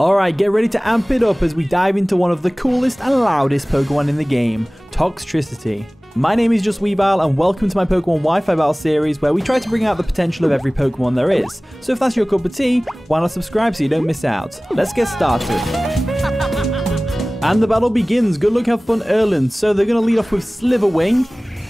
Alright, get ready to amp it up as we dive into one of the coolest and loudest Pokemon in the game, Toxtricity. My name is Just Weavile and welcome to my Pokemon Wi-Fi Battle series where we try to bring out the potential of every Pokemon there is. So if that's your cup of tea, why not subscribe so you don't miss out. Let's get started. And the battle begins. Good luck, have fun, Erland. So they're going to lead off with Slitherwing,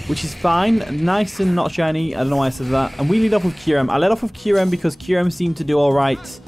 which is fine. Nice and not shiny. I don't know why I said that. And we lead off with Kyurem. I led off with Kyurem because Kyurem seemed to do all right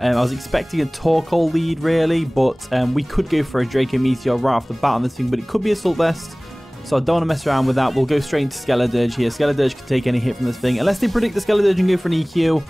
um, I was expecting a Torkoal lead, really, but um, we could go for a Draco Meteor right off the bat on this thing, but it could be a Assault Vest, so I don't want to mess around with that. We'll go straight into Skeledirge here. Skeledirge can take any hit from this thing, unless they predict the Skeledirge and go for an EQ,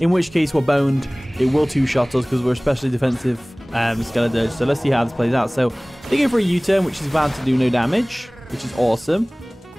in which case we're boned. It will two-shot us because we're especially defensive um, Skeledirge, so let's see how this plays out. So they go for a U-turn, which is bound to do no damage, which is awesome.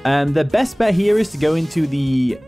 And um, the best bet here is to go into the...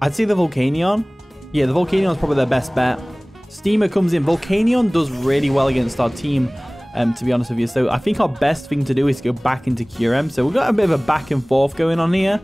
I'd say the Volcanion. Yeah, the Volcanion is probably their best bet. Steamer comes in. Volcanion does really well against our team, um, to be honest with you. So I think our best thing to do is go back into Kyurem. So we've got a bit of a back and forth going on here.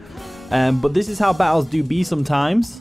Um, but this is how battles do be sometimes.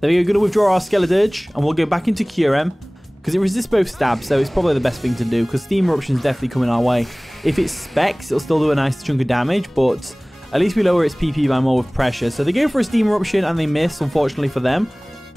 There we go. Going to withdraw our Skeledirge, and we'll go back into Kyurem. Because it resists both stabs, so it's probably the best thing to do. Because Steam Eruption is definitely coming our way. If it specs, it'll still do a nice chunk of damage, but at least we lower its PP by more with pressure. So they go for a Steam Eruption, and they miss, unfortunately for them.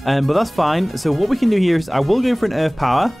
Um, but that's fine. So what we can do here is I will go for an Earth Power.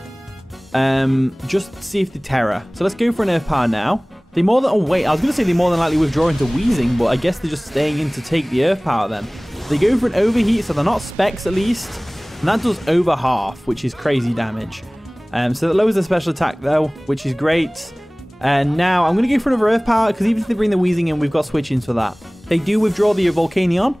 Um, just see if the Terror. So let's go for an Earth Power now. They more than... Oh, wait. I was going to say they more than likely withdraw into Weezing, but I guess they're just staying in to take the Earth Power then. They go for an Overheat, so they're not Specs at least. And that does over half, which is crazy damage. Um, so that lowers their special attack, though, which is great. And now I'm going to go for another Earth Power, because even if they bring the Weezing in, we've got switch-ins for that. They do withdraw the Volcanion.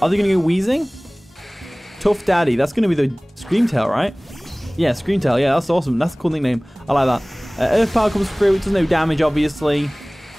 Are they going to go Weezing? Tough Daddy. That's going to be the Screamtail, right? Yeah, Screamtail. Yeah, that's awesome. That's a cool nickname. I like that. Uh, Earth Power comes through. It does no damage, obviously.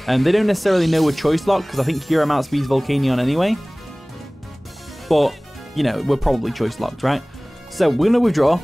And um, they don't necessarily know we're Choice Lock because I think Kyurem outspeeds Volcanion anyway. But, you know, we're probably Choice Locked, right? So, we're going to withdraw.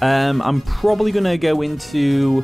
Um, I'm probably going to go into...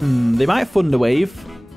Hmm, they might Thunder Wave.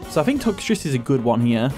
So, I think Toxtricity is a good one here.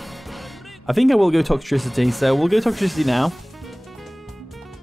I think I will go Toxtricity. So, we'll go Toxtricity now.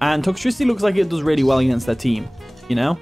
And Toxtricity looks like it does really well against their team, you know?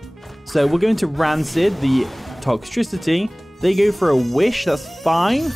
So we're going to Rancid, the Toxtricity. They go for a Wish, that's fine.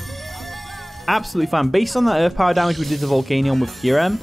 Absolutely fine. Based on that Earth Power damage we did to Volcanion with Kyurem,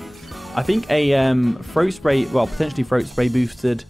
I think a um, Throat Spray, well, potentially Throat Spray boosted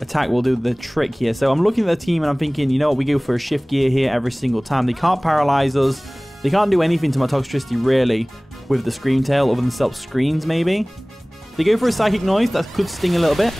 attack will do the trick here. So I'm looking at the team and I'm thinking, you know what, we go for a Shift Gear here every single time. They can't paralyze us. They can't do anything to my Toxtricity, really, with the Scream Tail, other than self screens, maybe. They go for a Psychic Noise. That could sting a little bit.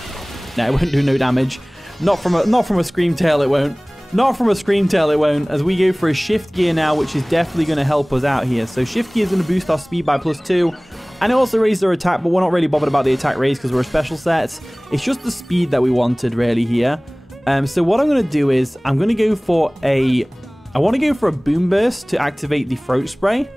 No, it won't do no damage. Not from a, not from a Screamtail, it won't. Not from a Screamtail, it won't. As we go for a Shift Gear now, which is definitely going to help us out here. So Shift Gear is going to boost our speed by plus two. And it also raised our attack, but we're not really bothered about the attack raise because we're a special set. It's just the speed that we wanted, really, here. Um, so what I'm going to do is I'm going to go for a... I want to go for a Boom Burst to activate the Throat Spray.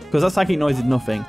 Because that Psychic Noise did nothing.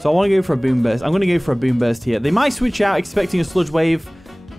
So I want to go for a Boom Burst. I'm going to go for a Boom Burst here. They might switch out expecting a Sludge Wave,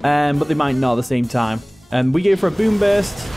um, but they might not at the same time. And um, we go for a Boom Burst.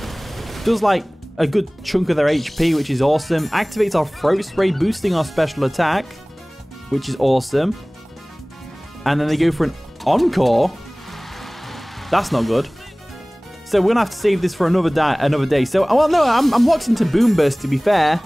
Does like a good chunk of their HP, which is awesome. Activates our Throat Spray, boosting our special attack, which is awesome. And then they go for an Encore. That's not good. So we're going to have to save this for another, another day. So, well, no, I'm, I'm locked into Boom Burst, to be fair.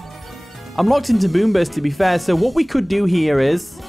I'm locked into Boomburst to be fair, so what we could do here is...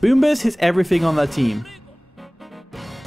Boomburst hits everything on their team.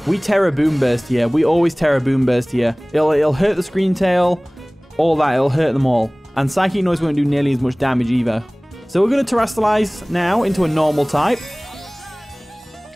We Tera Boomburst here. We always Tera Boomburst here. It'll, it'll hurt the Scream Tail, all that. It'll hurt them all. And Psychic Noise won't do nearly as much damage either. So we're going to Terastallize now into a normal type.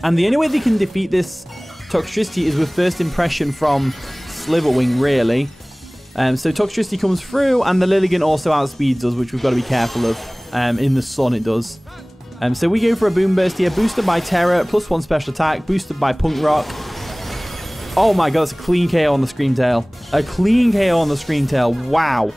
And the only way they can defeat this Toxtricity is with First Impression from Slitherwing, really. Um, so Toxtricity comes through, and the Lilligant also outspeeds us, which we've got to be careful of. Um, in the sun, it does. Um, so we go for a Boom Burst here, boosted by Tera, plus one special attack, boosted by Punk Rock. Oh my god, it's a clean KO on the Screamtail. A clean KO on the Screamtail. Wow.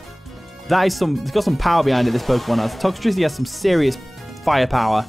That is some... It's got some power behind it, this Pokemon has. Toxtricity has some serious firepower.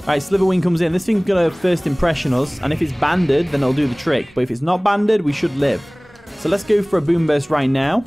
Alright, Slitherwing comes in. This thing's going to first impression us, and if it's banded, then it'll do the trick. But if it's not banded, we should live. So let's go for a Boom Burst right now.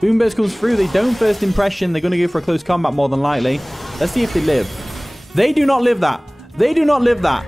Boom Burst comes through. They don't first impression. They're going to go for a close combat more than likely. Let's see if they live. They do not live that. They do not live that.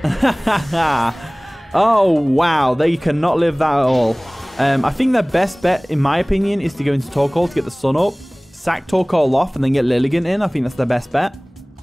oh, wow. They cannot live that at all. Um, I think their best bet, in my opinion, is to go into Torkoal to get the sun up. Sack Torkoal off and then get Lilligant in. I think that's their best bet.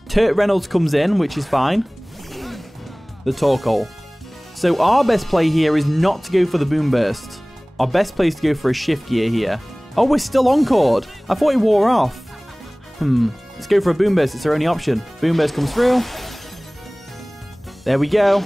Turt Reynolds comes in, which is fine. The Torkoal. So our best play here is not to go for the Boom Burst. Our best place to go for a Shift Gear here. Oh, we're still on Cord. I thought he wore off. Hmm. Let's go for a Boom Burst. It's our only option. Boom Burst comes through. There we go.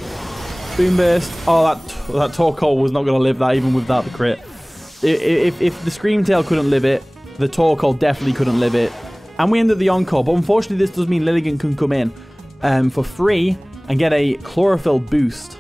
Boom Burst. Oh, that that Torkoal was not going to live that even without the crit. If, if, if the Screamtail couldn't live it, the Torkoal definitely couldn't live it. And we ended the Encore, but unfortunately this does mean Lilligant can come in um, for free and get a Chlorophyll boost.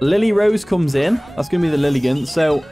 Lily Rose comes in. That's going to be the Lilligant. So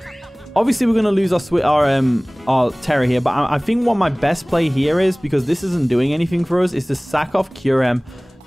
obviously we're going to lose our our um our Tera here, but I, I, think what my best play here is because this isn't doing anything for us is to sack off Kyurem,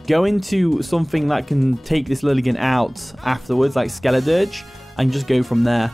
go into something that can take this Lilligant out afterwards, like Skeledirge, and just go from there.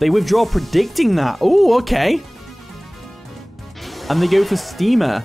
They withdraw predicting that. Oh, okay. And they go for Steamer.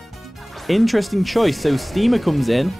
Interesting choice. So Steamer comes in.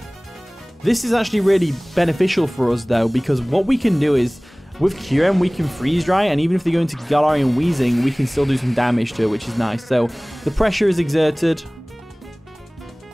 This is actually really beneficial for us, though, because what we can do is, with Kyurem, we can freeze dry, and even if they go into Galarian Weezing, we can still do some damage to it, which is nice. So the pressure is exerted.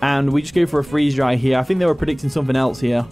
And we just go for a freeze dry here. I think they were predicting something else here.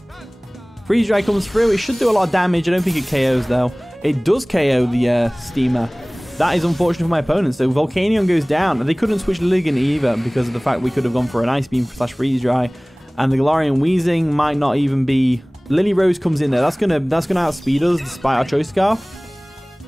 Freeze dry comes through. It should do a lot of damage. I don't think it KOs though. It does KO the uh, steamer. That is unfortunate for my opponent. So Volcanion goes down. They couldn't switch Ligan either because of the fact we could have gone for an Ice Beam slash Freeze Dry. And the Galarian Weezing might not even be... Lily Rose comes in there. That's gonna that's gonna outspeed us despite our Choice Scarf.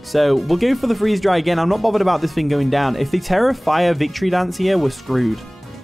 So we'll go for the Freeze Dry again. I'm not bothered about this thing going down. If they Tera Fire Victory Dance here, we're screwed.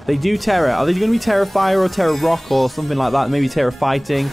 They do Tera. Are they going to be Tera Fire or Tera Rock or something like that? Maybe Tera Fighting.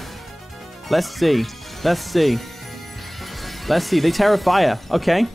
Let's see. Let's see. Let's see. They Tera Fire. Okay.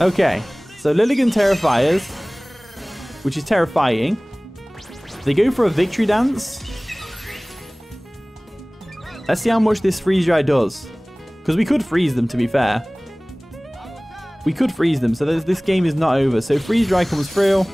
Okay. So Lilligant Tera Fires, which is terrifying. They go for a Victory Dance. Let's see how much this Freeze Dry does. Because we could freeze them, to be fair. We could freeze them, so this game is not over. So Freeze Dry comes through.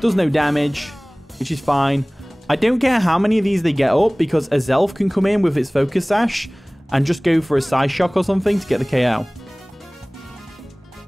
Does no damage, which is fine. I don't care how many of these they get up because Azelf can come in with its Focus Sash and just go for a Psyshock or something to get the KO.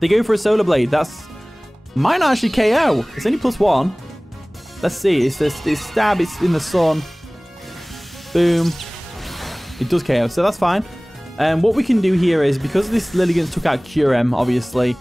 They go for a Solar Blade. That's not actually KO. It's only plus one. Let's see. It's this it's stab. It's in the sun. Boom. It does KO, so that's fine. And um, what we can do here is because this Lilligant took out Kyurem, obviously,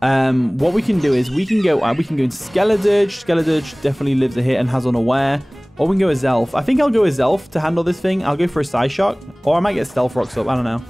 um, what we can do is we can go uh, we can go into Skeledirge. Skeledirge definitely lives a hit and has unaware. Or we can go Azelf. I think I'll go Azelf to handle this thing. I'll go for a Psyshock. Or I might get Stealth Rocks up. I don't know.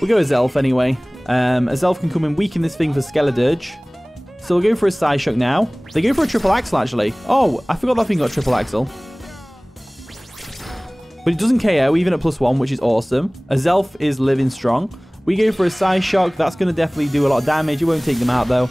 We'll go Azelf anyway. Um, Azelf can come and weaken this thing for Skeledirge. So we'll go for a Psyshock now. They go for a Triple Axel actually. Oh, I forgot that thing got Triple Axel. But it doesn't KO even at plus one, which is awesome. Azelf is living strong. We go for a Psyshock. That's going to definitely do a lot of damage. It won't take them out, though.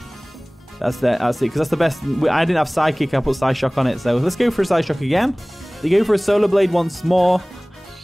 That's, the, that's it, because that's the best. I didn't have Psychic. I put Psyshock on it, so let's go for a Psyshock again. They go for a Solar Blade once more.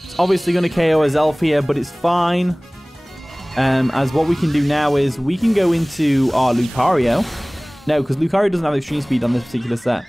It's obviously going to KO Azelf here, but it's fine. Um, as what we can do now is we can go into our Lucario. No, because Lucario doesn't have extreme speed on this particular set.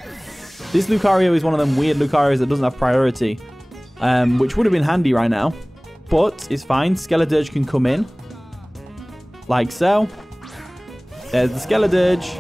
This Lucario is one of them weird Lucarios that doesn't have priority, um, which would have been handy right now. But it's fine. Skeledirge can come in. Like so. There's the Skeledirge.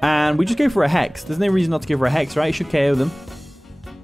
And we just go for a Hex. There's no reason not to go for a Hex, right? It should KO them.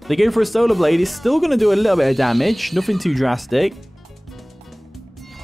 They go for a Solar Blade. It's still going to do a little bit of damage. Nothing too drastic.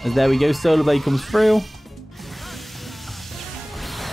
And there we go. Solar Blade comes through.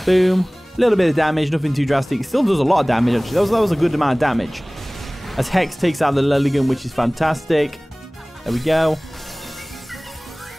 Boom. A little bit of damage. Nothing too drastic. It still does a lot of damage, actually. That was, that was a good amount of damage. As Hex takes out the Lilligant, which is fantastic. There we go.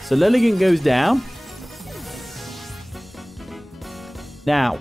So Lilligant goes down. Now,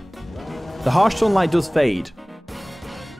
the harsh sunlight does fade.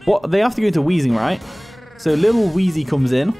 What they have to go into Weezing, right? So little Wheezy comes in,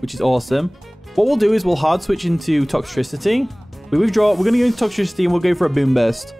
which is awesome. What we'll do is we'll hard switch into Toxtricity. We withdraw. We're going to go into Toxtricity and we'll go for a Boom Burst.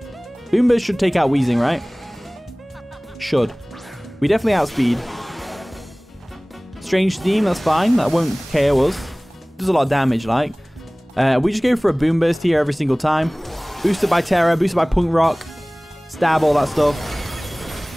Boom Burst should take out Weezing, right? Should. We definitely outspeed. Strange Steam, that's fine. That won't KO us. Does a lot of damage, like. Uh, we just go for a Boom Burst here every single time. Boosted by Tera, boosted by Punk Rock, Stab, all that stuff.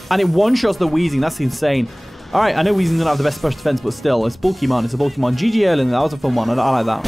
And it one-shots the Weezing. That's insane. Alright, I know Weezing's gonna have the best special defense, but still, it's Bulkymon, it's a Bulkymon. GG Erlen, that was a fun one, I, I like that.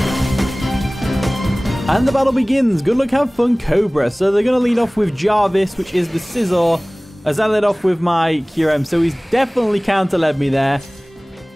And the battle begins. Good luck, have fun, Cobra. So they're gonna lead off with Jarvis, which is the Scizor, as I led off with my Kyurem. So he's definitely counter-led me there.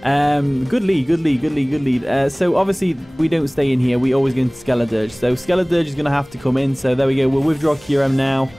Um, good lead, good lead, good lead, good lead. Uh, so obviously we don't stay in here. We always go into Skeledirge. So Skeledirge is going to have to come in. So there we go. We'll withdraw Kyurem now.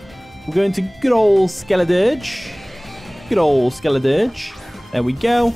We're going to good old Skeledirge. Good old Skeledirge. There we go.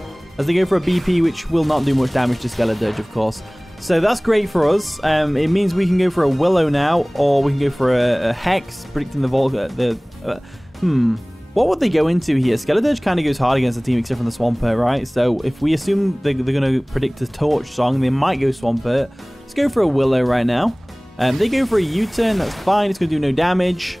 As they go for a BP, which will not do much damage to Skeledirge, of course. So that's great for us. Um, it means we can go for a Willow now, or we can go for a, a Hex, predicting the Volga. The uh, hmm. What would they go into here? Skeledirge kind of goes hard against the team except from the Swampert, right? So if we assume they, are going to predict a Torch Song, they might go Swampert. Let's go for a Willow right now. Um, they go for a U-turn, that's fine. It's going to do no damage.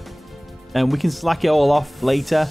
And we can slack it all off later.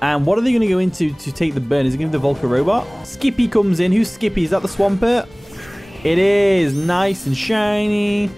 And what are they going to go into to take the burn? Is it going to be the Volca Robot? Skippy comes in. Who's Skippy? Is that the Swampert? It is. Nice and shiny.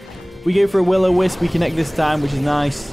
We go for a Will-O-Wisp. We connect this time, which is nice.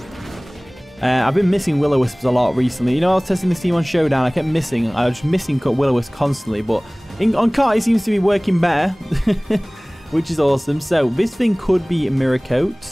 Uh, I've been missing Will-O-Wisps a lot recently. You know, I was testing this team on Showdown. I kept missing. I was just missing Will-O-Wisp constantly. But in, on Cart, it seems to be working better. which is awesome. So this thing could be Coat.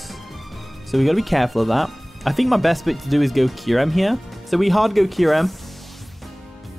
So we've got to be careful of that. I think my best bit to do is go Kyurem here. So we hard go Kyurem.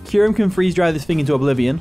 Kyurem can freeze dry this thing into Oblivion.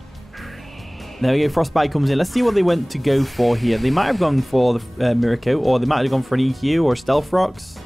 There we go, Frostbite comes in. Let's see what they went to go for here. They might have gone for the uh, Coat, or they might have gone for an EQ or Stealth Rocks.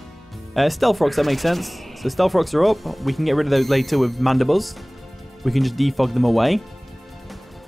Uh, Stealth Rocks, that makes sense. So Stealth Rocks are up. We can get rid of those later with Mandibles. We can just defog them away.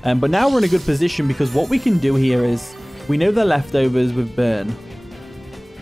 Um, but now we're in a good position because what we can do here is we know they're leftovers with Burn.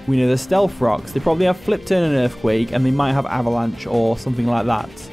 We know they're Stealth Rocks. They probably have Flip Turn and Earthquake, and they might have Avalanche or something like that.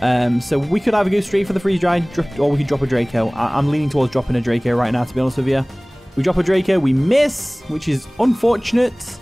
Um, so we could either go straight for the Freeze Dry, or we could drop a Draco. I am leaning towards dropping a Draco right now, to be honest with you. We drop a Draco, we miss, which is unfortunate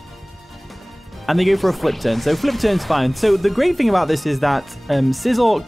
and they go for a flip turn. So flip turn's fine. So the great thing about this is that um,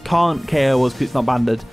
can't KO us because it's not banded.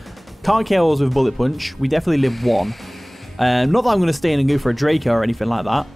Can't KO us with Bullet Punch. We definitely live one. Um, not that I'm going to stay in and go for a Draco or anything like that.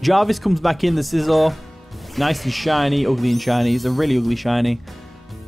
Jarvis comes back in, the Scizor. Nice and shiny, ugly and shiny. It's a really ugly shiny.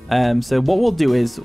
Um, so what we'll do is,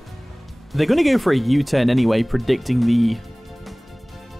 they're going to go for a U-turn anyway, predicting the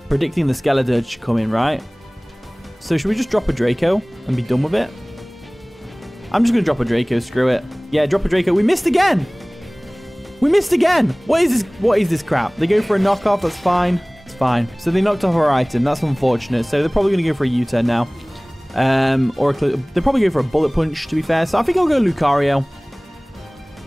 predicting the Skeledirge to come in, right? So should we just drop a Draco and be done with it? I'm just going to drop a Draco. Screw it. Yeah, drop a Draco. We missed again. We missed again. What is this? What is this crap? They go for a knockoff. That's fine. It's fine. So they knocked off our item. That's unfortunate. So they're probably going to go for a U-turn now. Um, or they're probably going for a bullet punch, to be fair. So I think I'll go Lucario.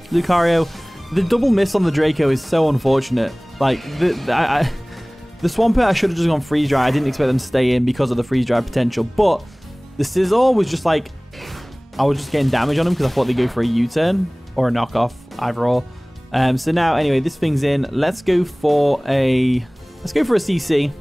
Lucario. The double miss on the Draco is so unfortunate. Like, the, the I, I, the Swampert, I should have just gone freeze dry. I didn't expect them to stay in because of the freeze dry potential. But the Scizor was just like I was just getting damage on him because I thought they'd go for a U-turn or a knockoff, either or. Um, so now, anyway, this thing's in. Let's go for a... Let's go for a CC.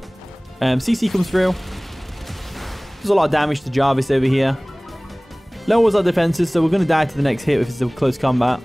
Um, CC comes through. Does a lot of damage to Jarvis over here. Lowers our defenses, so we're going to die to the next hit if it's a close combat.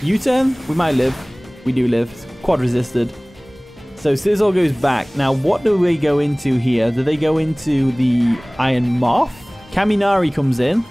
U-turn, we might live. We do live. It's quad resisted. So Scizor goes back. Now, what do they go into here? Do they go into the Iron Moth? Kaminari comes in.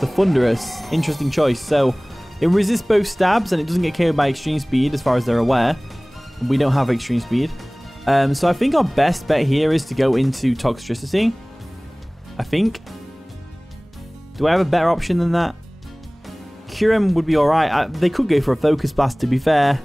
The Thundurus. Interesting choice. So, it resists both stabs and it doesn't get KO'd by extreme speed as far as they're aware. We don't have extreme speed. Um, so I think our best bet here is to go into Toxtricity. I think. Do I have a better option than that? Kyurem would be alright. They could go for a Focus Blast to be fair.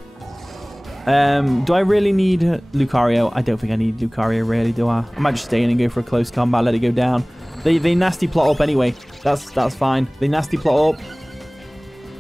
Um, do I really need Lucario? I don't think I need Lucario really, do I? I might just stay in and go for a close combat, let it go down. They, they nasty plot up anyway. That's that's fine. They nasty plot up.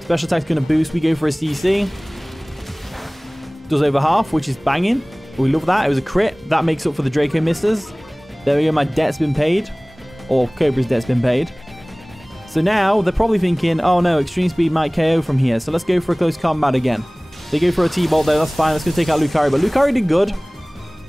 Special attack's going to boost. We go for a CC. Does over half, which is banging. We love that. It was a crit. That makes up for the Draco misses. There we go. My debt's been paid. Or Cobra's debt's been paid. So now they're probably thinking, oh no, extreme speed might KO from here. So let's go for a close combat again. They go for a T-Bolt though. That's fine. Let's go take out Lucario. But Lucario did good.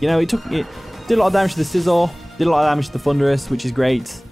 You know, it took it did a lot of damage to the Scizor. Did a lot of damage to the Thundurus, which is great.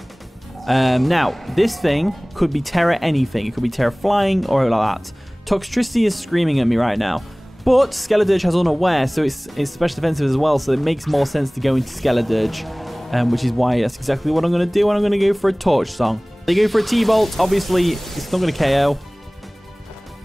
Um, now, this thing could be Tera anything. It could be Tera flying or like that. Toxtricity is screaming at me right now. But Skeledirge has Unaware, so it's, it's special defensive as well, so it makes more sense to go into Skeledirge. Um, which is why that's exactly what I'm going to do, and I'm going to go for a Torch Song. They go for a T-Bolt. Obviously, it's not going to KO.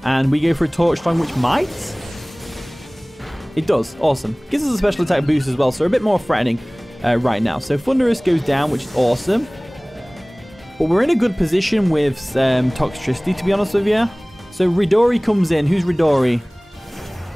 And we go for a Torch Song, which might? It does. Awesome. Gives us a special attack boost as well, so a bit more threatening uh, right now. So Thundurus goes down, which is awesome. But we're in a good position with um, Toxtricity, to be honest with you. So Ridori comes in. Who's Ridori?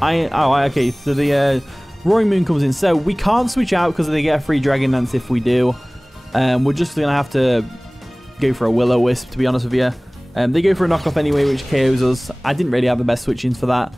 I Oh, okay. So the uh, Roaring Moon comes in. So we can't switch out because they get a free Dragon Dance if we do. Um, we're just going to have to go for a Will-O-Wisp, to be honest with you. Um, they go for a knockoff anyway, which KOs us. I didn't really have the best switchings for that,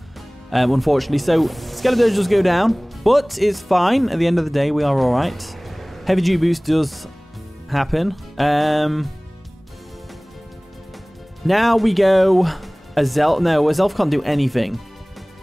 um, unfortunately. So Skeleton does go down, but it's fine. At the end of the day, we are all right. Heavy G boost does happen. Um, now we go Azelf. No, Azelf can't do anything.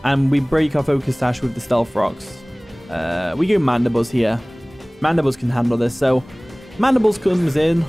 And we break our Focus Sash with the Stealth Rocks. Uh, we go Mandibles here. Mandibles can handle this. So Mandibles comes in.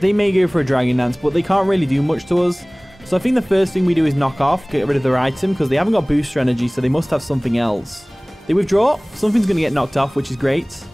They may go for a Dragon Dance, but they can't really do much to us. So I think the first thing we do is knock off, get rid of their item, because they haven't got booster energy, so they must have something else. They withdraw. Something's going to get knocked off, which is great.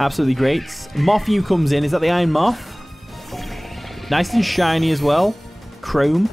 Absolutely great. Mothyu comes in. Is that the Iron Moth? Nice and shiny as well. Chrome.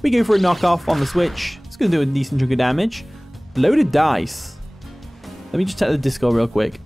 We go for a knockoff on the switch. It's going to do a decent chunk of damage. Loaded dice. Let me just check the disco real quick.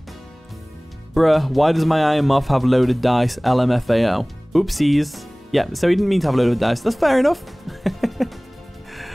Bruh, why does my Iron Moth have loaded dice LMFAO? Oopsies. Yeah, so he didn't mean to have loaded dice. That's fair enough.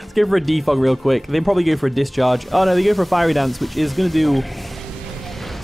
Let's go for a defog real quick. They probably go for a discharge. Oh no, they go for a fiery dance, which is going to do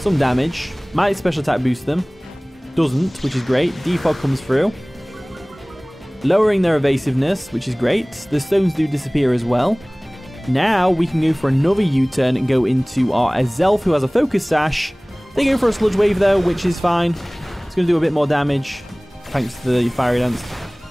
some damage. Might special attack boost them. Doesn't, which is great. Defog comes through. Lowering their evasiveness, which is great. The stones do disappear as well. Now we can go for another U-turn and go into our Azelf, who has a focus sash. They go for a Sludge Wave, though, which is fine. It's going to do a bit more damage, thanks to the Fiery Dance.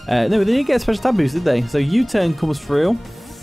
Uh, no, they didn't get a special attack boost, did they? So U-turn comes through.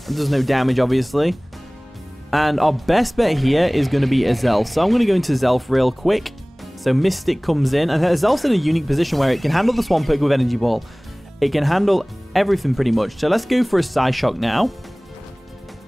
And does no damage, obviously. And our best bet here is going to be Azelf. So I'm going to go into Zelf real quick. So Mystic comes in. And Azelf's in a unique position where it can handle the Swampert with Energy Ball. It can handle everything pretty much. So let's go for a Psyshock now.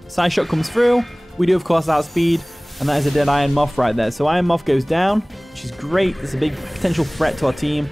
Psyshock comes through. We do, of course, outspeed. And that is a dead Iron Moth right there. So Iron Moth goes down, which is great. It's a big potential threat to our team.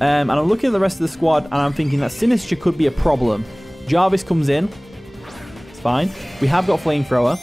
Um, and I'm looking at the rest of the squad, and I'm thinking that Sinistcha could be a problem. Jarvis comes in. It's fine. We have got Flamethrower.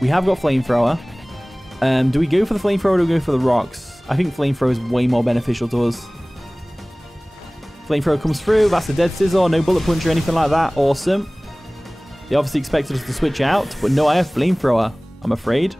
We have got Flamethrower. Um, do we go for the Flamethrower or do we go for the Rocks? I think Flamethrower is way more beneficial to us. Flamethrower comes through. That's a Dead Scizor. No Bullet Punch or anything like that. Awesome. They obviously expected us to switch out, but no, I have Flamethrower. I'm afraid.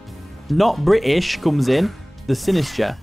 Not British comes in, the Sinistcha.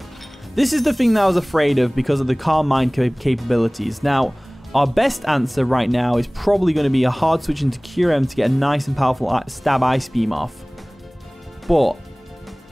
This is the thing that I was afraid of because of the Calm Mind cap capabilities. Now, our best answer right now is probably going to be a hard switch into Kyurem to get a nice and powerful stab Ice Beam off. But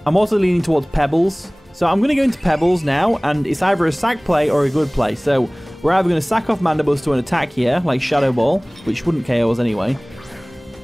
I'm also leaning towards Pebbles. So I'm going to go into Pebbles now, and it's either a sack play or a good play. So we're either going to sack off Mandibles to an attack here, like Shadow Ball, which wouldn't KO us anyway,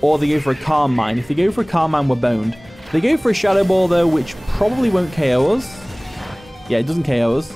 or they go for a Calm Mind. If they go for a Calm Mind, we're boned. They go for a Shadow Ball, though, which probably won't KO us. Yeah, it doesn't KO us.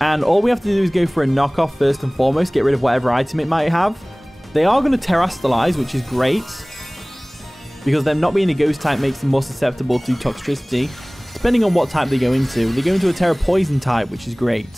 And all we have to do is go for a knockoff first and foremost, get rid of whatever item it might have. They are going to Terastallize, which is great. Because them not being a ghost type makes them more susceptible to Toxtricity. Depending on what type they go into. They go into a Tera Poison type, which is great.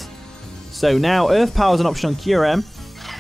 So now Earth Power is an option on Kyurem.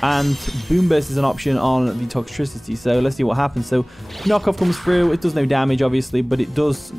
And Boom Burst is an option on the Toxtricity. So let's see what happens. So Knockoff comes through. It does no damage, obviously, but it does...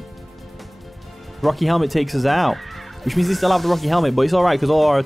Rocky Helmet takes us out. Which means they still have the Rocky Helmet, but it's alright because all our,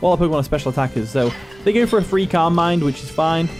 all our Pokemon are special attackers. So they go for a free Calm Mind, which is fine.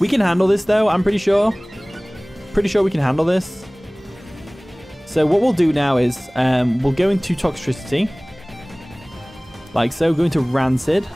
We can handle this, though, I'm pretty sure. Pretty sure we can handle this. So what we'll do now is um, we'll go into Toxtricity. Like so, Going to Rancid.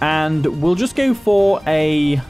And we'll just go for a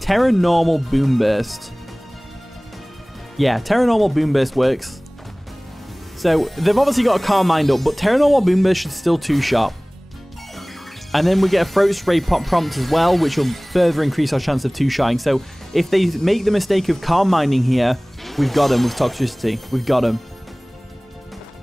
Tera Normal Boom Burst. Yeah, Tera Normal Boom Burst works. So, they've obviously got a Calm Mind up, but Tera Normal Boom Burst should still two-shot. And then we get a Throat Spray pop prompt as well, which will further increase our chance of two-shotting. So, if they make the mistake of Calm Minding here, we've got them with Toxtricity. We've got them.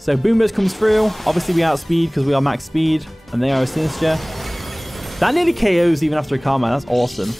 So, Boom Burst comes through. Obviously, we outspeed because we are max speed, and they are a Sinistcha. That nearly KOs even after a Calm Mind. That's awesome.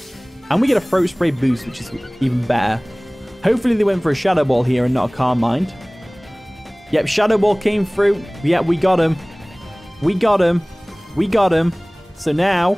And we get a Throat Spray boost, which is even better. Hopefully they went for a Shadow Ball here and not a Calm Mind. Yep, Shadow Ball came through. Yep, we got him. We got him. We got him. So now,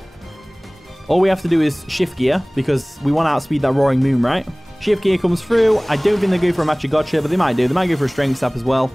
all we have to do is shift gear because we want to outspeed that Roaring Moon, right? Shift gear comes through. I don't think they go for a Matcha Gotcha, but they might do. They might go for a Strength Sap as well.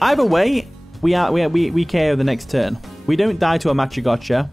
Either way, we are we, we, we KO the next turn. We don't die to a Matcha Gotcha.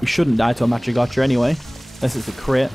We shouldn't die to a Matcha Gotcha anyway, unless it's a crit.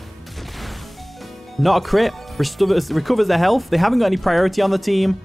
Not a crit. Recovers, recovers their health. They haven't got any priority on the team.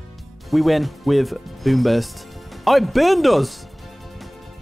We win with Boom Burst. Oh, it burned us!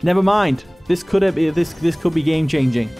Never mind. This could have this this could be game changing.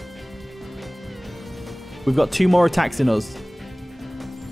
We've got two more attacks in us.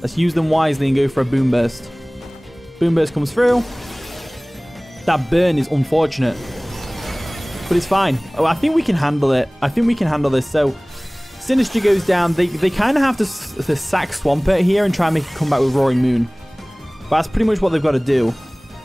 Let's use them wisely and go for a boom burst. Boom burst comes through. That burn is unfortunate. But it's fine. Oh, I think we can handle it. I think we can handle this. So, Sinistcha goes down. They, they kind of have to, to sack Swampert here and try and make it come back with Roaring Moon. But that's pretty much what they've got to do.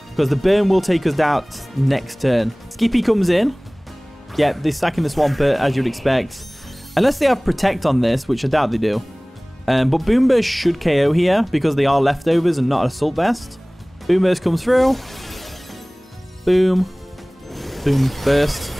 Because the burn will take us out next turn. Skippy comes in. Yeah, they're sacking the Swampert, as you'd expect. Unless they have Protect on this, which I doubt they do. Um, but Boomburst should KO here because they are leftovers and not Assault Vest. Boomburst comes through. Boom. Boom burst.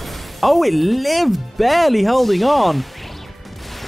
Oh, it lived, barely holding on.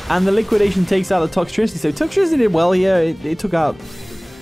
And the liquidation takes out the Toxtricity. So Toxtricity did well here. It, it, took out,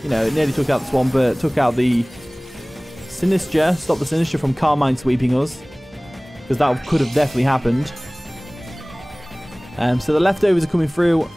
you know, it nearly took out the Swampert, took out the Sinistcha. stopped the Sinistcha from Calm Mind sweeping us. Because that could have definitely happened. Um, so the leftovers are coming through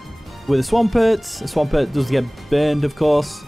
with a Swampert. A Swampert does get burned, of course.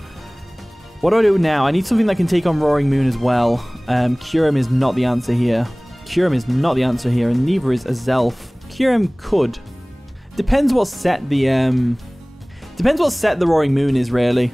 What do I do now? I need something that can take on Roaring Moon as well. Um, Kyurem is not the answer here. Kyurem is not the answer here, and neither is Azelf. Kyurem could. Depends what set the um, depends what set the Roaring Moon is really.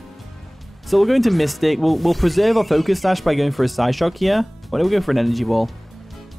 So we'll go into Mystic. We'll we'll preserve our Focus Sash by going for a Psyshock here. Why don't we go for an Energy Ball?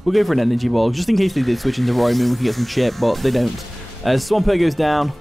We'll go for an Energy Ball just in case they did switch into Roaring Moon. We can get some chip, but they don't. Uh, Swampert goes down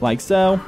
like so.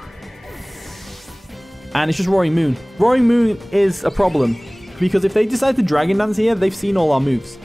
And it's just Roaring Moon. Roaring Moon is a problem. Because if they decide to Dragon Dance here, they've seen all our moves.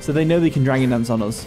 So they know they can Dragon Dance on us.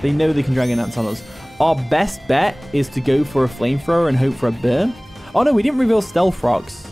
They know they can Dragon Dance on us. Our best bet is to go for a Flamethrower and hope for a burn. Oh no, we didn't reveal Stealth Rocks.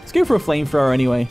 Let's go for a Flamethrower anyway.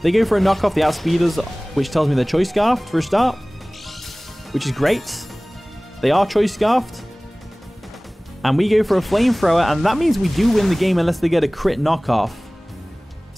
They go for a knockoff the Outspeeders, which tells me they're Choice Scarfed for a start. Which is great. They are Choice Scarfed. And we go for a flamethrower, and that means we do win the game unless they get a crit knockoff.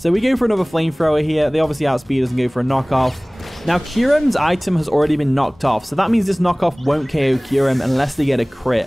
So we go for another flamethrower here. They obviously outspeed us and go for a knockoff. Now, Kyurem's item has already been knocked off, so that means this knockoff won't KO Kyurem unless they get a crit.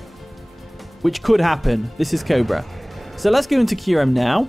Which could happen. This is Cobra. So let's go into Kyurem now.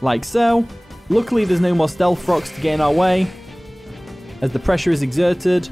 Like so. Luckily, there's no more Stealth Rocks to get in our way. As the pressure is exerted.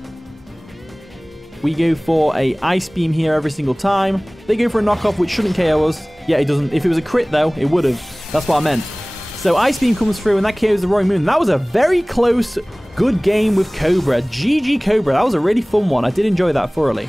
We go for a Ice Beam here every single time. They go for a knockoff, which shouldn't KO us. Yeah, it doesn't. If it was a crit, though, it would have. That's what I meant. So Ice Beam comes through, and that KOs the Roaring Moon. That was a very close, good game with Cobra. GG Cobra. That was a really fun one. I did enjoy that thoroughly.